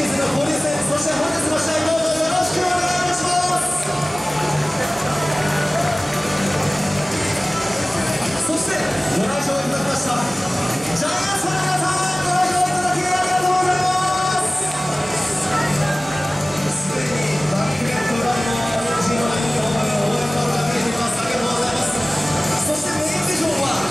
シーズンの交流戦そして本日の試合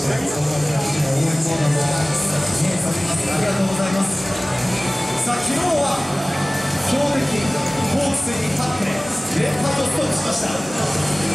さあ昨日はに勝って連をしました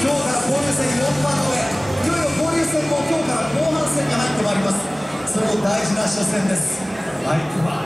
今日から交流戦4番いよいよ交流戦も今日から後半戦がりますそれ大事な初戦です相手は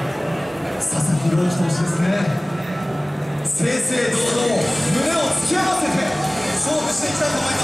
佐々木朗希投手ですね正々堂々胸を突き合わせて勝負していきたいと思います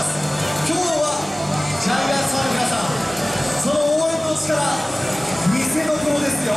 見せどころですよ。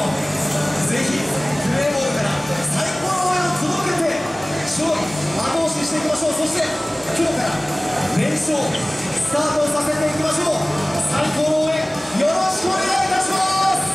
ぜひプレーボールから最高の応援を届けて勝利後押ししていきましょう。そして今日から連勝スタートさせていきましょう。最高の応援よろしくお願いいたします。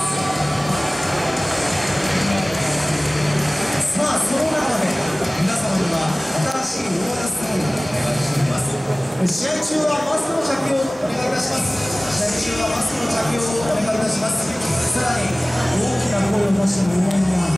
さあその中で皆様には新しいオーラスタイルをお願いしております。試合中はマスクの着用をお願いいたします。試合中はマスクの着用をお願いいたします。さ